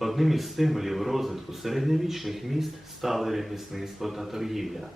Одним із стимулів розвитку середньовічних міст стали ремісництво та торгівля,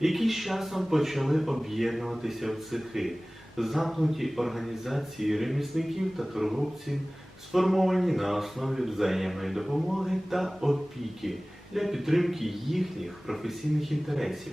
які з часом почали об'єднуватися в цехи, замкнуті організації ремісників та торговців, сформовані на основі взаємної допомоги та опіки для підтримки їхніх професійних інтересів.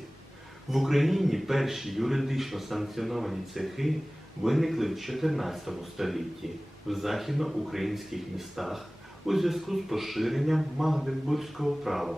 В Україні перші юридично санкціоновані цехи виникли в 14 столітті в західноукраїнських містах у зв'язку з поширенням Магдебурзького права.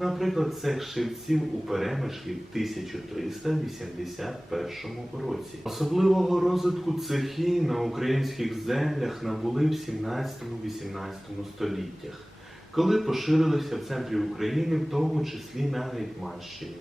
Наприклад, цех шивців у Перемишлі в 1381 році. Особливого розвитку цехи на українських землях набули в 17-18 століттях, коли поширилися в центрі України, в тому числі на Гетьманщині.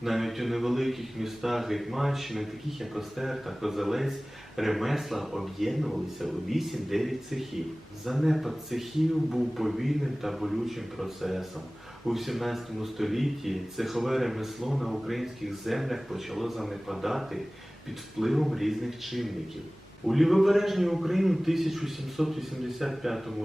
Навіть у невеликих містах Гетьманщини, таких як Остер та Козелець, ремесла об'єднувалися у 8-9 цехів. Занепад цехів був повільним та болючим процесом. У 17 столітті цехове ремесло на українських землях почало занепадати під впливом різних чинників. У лівобережній Україні в 1785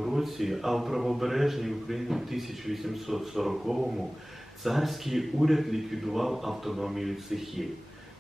році, а в правобережній Україні в 1840 царський уряд ліквідував автономію цехів,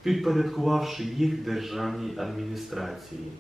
підпорядкувавши їх державній адміністрації.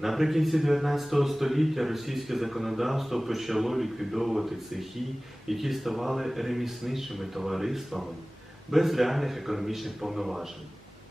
Наприкінці 19 століття російське законодавство почало ліквідовувати цехи, які ставали ремісничими товариствами без реальних економічних повноважень.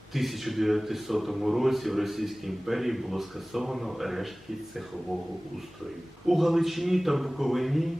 В 1900 році в Російській імперії було скасовано рештки цехового устрою. У Галичині та Буковині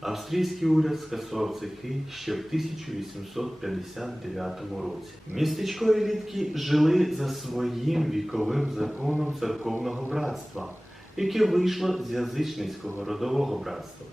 австрійський уряд скасував цехи ще в 1859 році. Містечкові літки жили за своїм віковим законом церковного братства, яке вийшло з язичницького родового братства.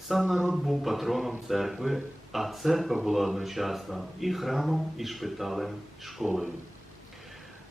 Сам народ був патроном церкви, а церква була одночасно і храмом, і шпиталем, і школою.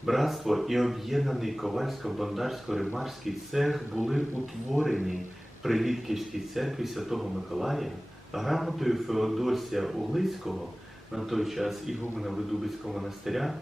Братство і об'єднаний ковальсько-бондарсько-римарський цех були утворені при Літківській церкві Святого Миколая грамотою Феодосія Углицького, на той час ігумена Видубицького монастиря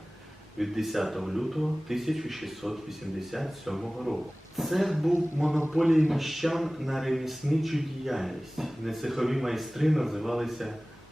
від 10 лютого 1687 року. Цех був монополією міщан на ремісничу діяльність. Нецехові майстри називалися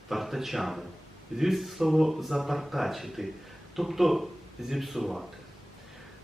партачами. Звідси слово запартачити, тобто зіпсувати.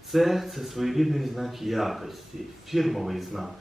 Цех це своєрідний знак якості, фірмовий знак.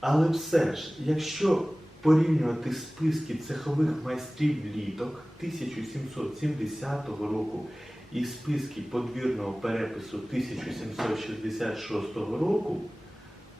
Але все ж, якщо порівнювати списки цехових майстрів літок 1770 року і списки подвірного перепису 1766 року,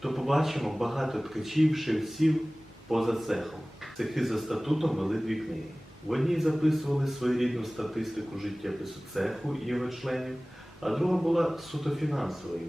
то побачимо багато ткачів, шевців поза цехом. Цехи за статутом вели дві книги. В одній записували своєрідну статистику життєпису цеху і його членів, а друга була суто фінансовою.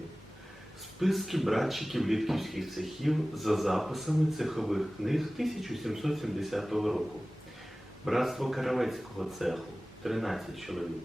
Списки братчиків літківських цехів за записами цехових книг 1770 року. Братство Каравецького цеху 13 чоловік.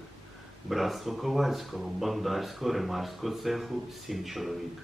Братство Ковальського, Бондарського, Римарського цеху 7 чоловік.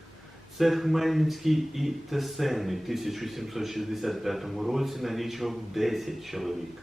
Цех Мельницький і Тесельний в 1765 році налічував 10 чоловік.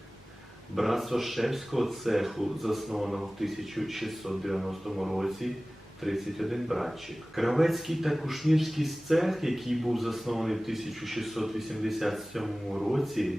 Братство Шевського цеху, засновано в 1690 році, 31 братчик. Кравецький та Кушнірський цех, який був заснований в 1687 році,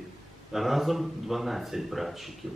разом 12 братчиків.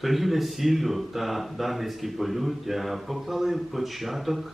Торгівля сіллю та Дарницькі полюддя поклали початок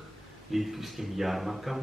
літківським ярмаркам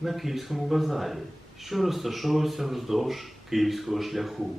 на Київському базарі, що розташовувався вздовж Київського шляху.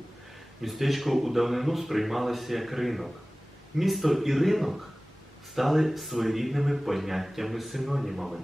Містечко у давнину сприймалося як ринок. Місто і ринок стали своєрідними поняттями синонімами.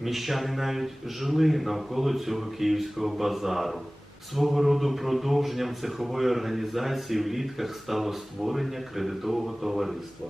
Міщани навіть жили навколо цього київського базару. Свого роду продовженням цехової організації в літках стало створення кредитового товариства,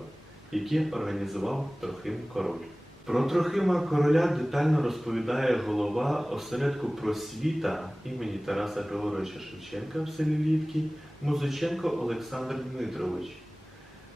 яке організував Трохим Король. Про Трохима Короля детально розповідає голова осередку просвіта імені Тараса Григоровича Шевченка в селі Літки Музиченко Олександр Дмитрович.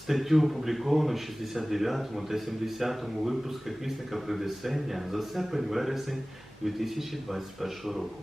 Статтю опубліковано в 69 та 70 випусках вісника Придесення за серпень-вересень 2021 року.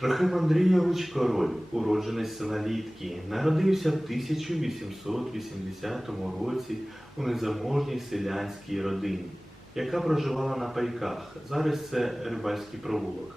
Трохим Андрійович Король, уродженець села Літки, народився в 1880 році у незаможній селянській родині, яка проживала на пайках. Зараз це рибальський провулок,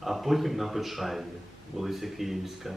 а потім на Почаєві. вулиця Київська.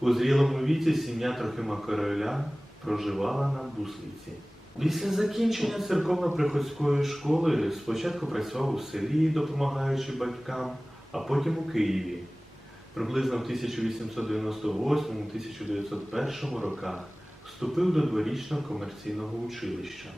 У зрілому віці сім'я Трохима Короля проживала на Буслиці. Після закінчення церковно-приходської школи спочатку працював у селі, допомагаючи батькам, а потім у Києві. Приблизно в 1898-1901 роках вступив до дворічного комерційного училища.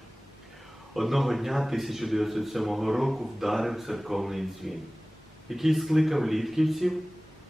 Одного дня 1907 року вдарив церковний дзвін, який скликав літківців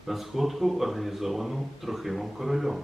на сходку, організовану Трохимом Корольом.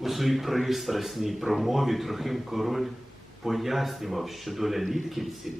У своїй пристрасній промові Трохим Король пояснював, що доля літківців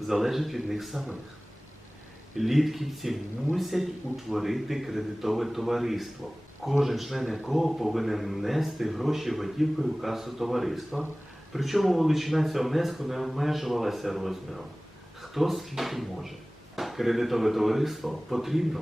залежить від них самих. Літківці мусять утворити кредитове товариство, кожен член якого повинен внести гроші готівкою в касу товариства, причому величина цього внеску не обмежувалася розміром. Хто скільки може. Кредитове товариство потрібно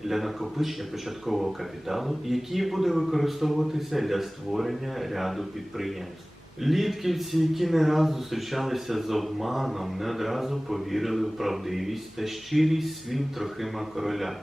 для накопичення початкового капіталу, який буде використовуватися для створення ряду підприємств. Літківці, які не раз зустрічалися з обманом, не одразу повірили в правдивість та щирість слів Трохима Короля.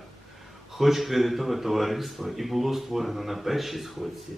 Хоч кредитове товариство і було створено на першій сходці,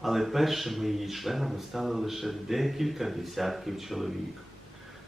але першими її членами стали лише декілька десятків чоловік.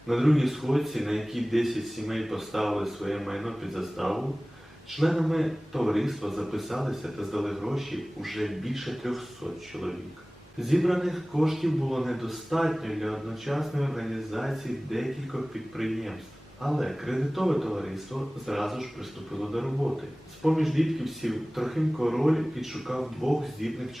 На другій сходці, на якій 10 сімей поставили своє майно під заставу, членами товариства записалися та здали гроші уже більше 300 чоловік. Зібраних коштів було недостатньо для одночасної організації декількох підприємств, але кредитове товариство зразу ж приступило до роботи. З-поміж літківців Трохим Король підшукав двох здібних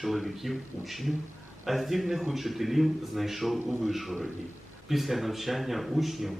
чоловіків учнів, а здібних учителів знайшов у Вишгороді. Після навчання учнів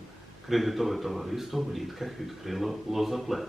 кредитове товариство в літках відкрило лозоплет.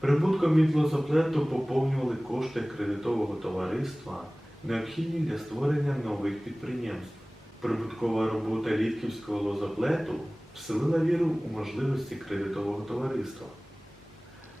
Прибутком від лозоплету поповнювали кошти кредитового товариства, необхідні для створення нових підприємств. Прибуткова робота літківського лозоплету вселила віру у можливості кредитового товариства.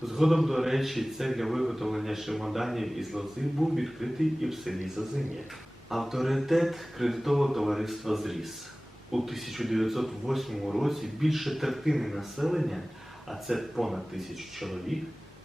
Згодом, до речі, цех для виготовлення чемоданів із лози був відкритий і в селі Зазим'я. Авторитет кредитового товариства зріс. У 1908 році більше третини населення, а це понад тисячу чоловік,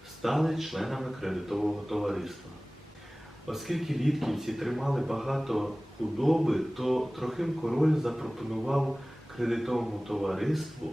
стали членами кредитового товариства. Оскільки літківці тримали багато худоби, то Трохим король запропонував кредитовому товариству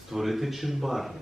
створити чинбарню,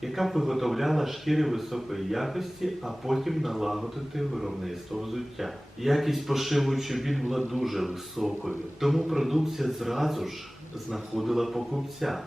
яка виготовляла шкіри високої якості, а потім налагодити виробництво взуття. Якість пошиву чобіт була дуже високою, тому продукція зразу ж знаходила покупця.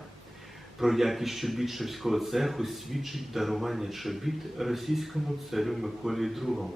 Про якість чобітчевського цеху свідчить дарування чобіт російському царю Миколі II.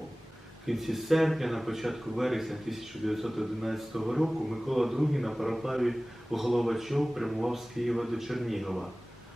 В кінці серпня, на початку вересня 1911 року Микола II на пароплаві Головачов прямував з Києва до Чернігова,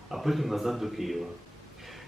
а потім назад до Києва.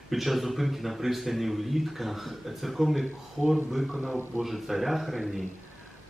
Під час зупинки на пристані в Літках церковний хор виконав Боже царя храні,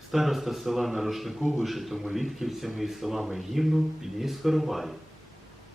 староста села на рушнику, вишитому літківцями і словами гімну, підніс коровай.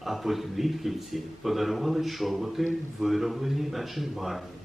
А потім літківці подарували чоботи, вироблені на чинбарні.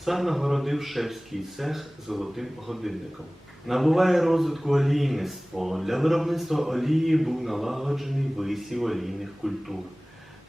Сам нагородив шефський цех золотим годинником. Набуває розвитку олійництво. Для виробництва олії був налагоджений висів олійних культур.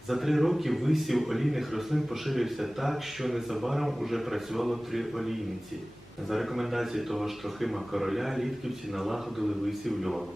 За три роки висів олійних рослин поширився так, що незабаром уже працювало три олійниці. За рекомендацією того ж Трохима короля літківці налагодили висів льону,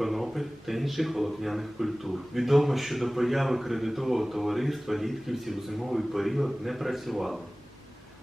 конопель та інших волокняних культур. Відомо, що до появи кредитового товариства літківці у зимовий період не працювали.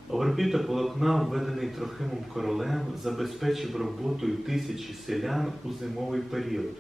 Обробіток волокна, введений Трохимом королем, забезпечив роботою тисячі селян у зимовий період,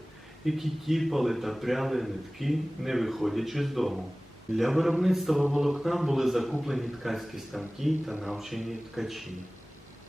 які тіпали та пряли нитки, не виходячи з дому. Для виробництва волокна були закуплені ткацькі станки та навчені ткачі.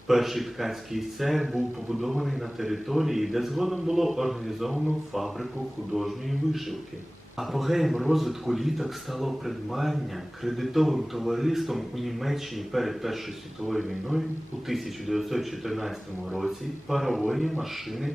Перший ткацький цех був побудований на території, де згодом було організовано фабрику художньої вишивки. Апогеєм розвитку літок стало придбання кредитовим товариством у Німеччині перед Першою світовою війною у 1914 році парової машини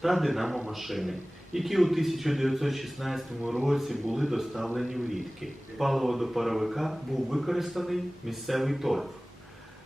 та динамомашини, які у 1916 році були доставлені в літки. Паливо до паровика був використаний місцевий торф,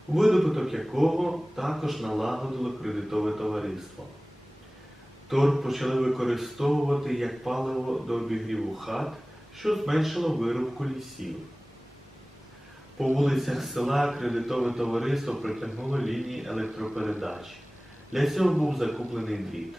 видобуток якого також налагодило кредитове товариство. Торф почали використовувати як паливо до обігріву хат, що зменшило вирубку лісів. По вулицях села кредитове товариство протягнуло лінії електропередач. Для цього був закуплений дріт.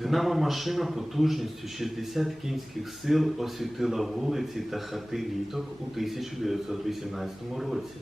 Динамо-машина потужністю 60 кінських сил освітила вулиці та хати літок у 1918 році.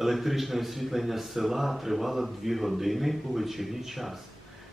Електричне освітлення села тривало 2 години у вечірній час.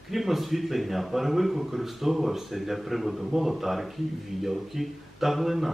Крім освітлення, паровик використовувався для приводу молотарки, віялки та глина.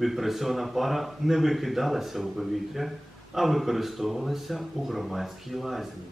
Відпрацьована пара не викидалася у повітря, а використовувалася у громадській лазні,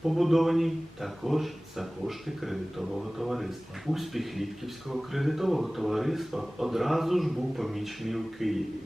побудованій також за кошти кредитового товариства. Успіх Літківського кредитового товариства одразу ж був помічений у Києві,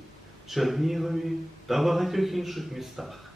Чернігові та багатьох інших містах.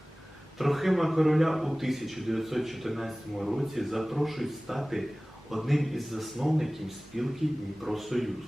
Трохима короля у 1914 році запрошують стати одним із засновників спілки Дніпро-Союз,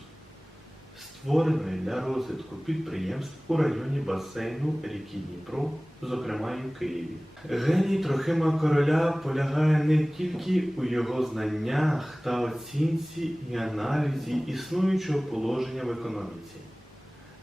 створеної для розвитку підприємств у районі басейну ріки Дніпро, зокрема і у Києві. Геній Трохима короля полягає не тільки у його знаннях та оцінці і аналізі існуючого положення в економіці,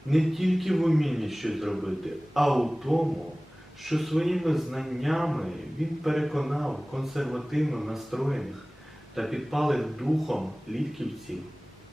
не тільки в умінні щось зробити, а у тому, що своїми знаннями він переконав консервативно настроєних та підпалих духом літківців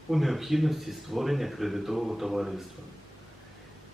у необхідності створення кредитового товариства.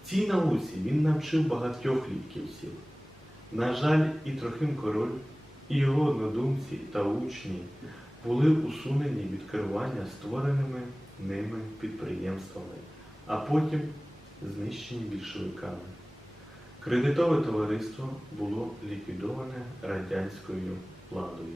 Цій науці він навчив багатьох літківців. На жаль, і Трохим Король, і його однодумці та учні були усунені від керування створеними ними підприємствами, а потім знищені більшовиками. Кредитове товариство було ліквідоване радянською владою.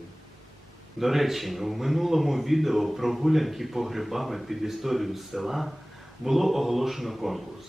До речі, у минулому відео про гулянки погребами під історію села було оголошено конкурс,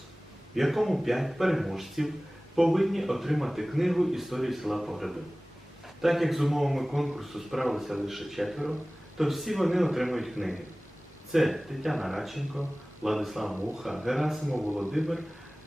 в якому 5 переможців повинні отримати книгу Історії села Погреби. Так як з умовами конкурсу справилися лише четверо, то всі вони отримують книги. Це Тетяна Радченко, Владислав Муха, Герасимов Володимир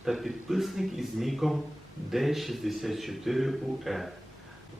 та підписник із ніком D64UR.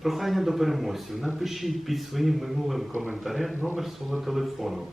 Прохання до переможців. Напишіть під своїм минулим коментарем номер свого телефону.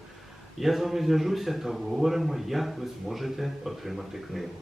Я з вами зв'яжуся та обговоримо, як ви зможете отримати книгу.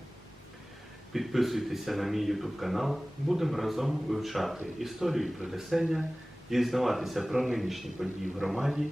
Підписуйтеся на мій YouTube канал, будемо разом вивчати історію Придесення, дізнаватися про нинішні події в громаді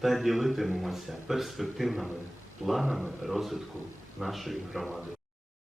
та ділитимемося перспективними планами розвитку нашої громади.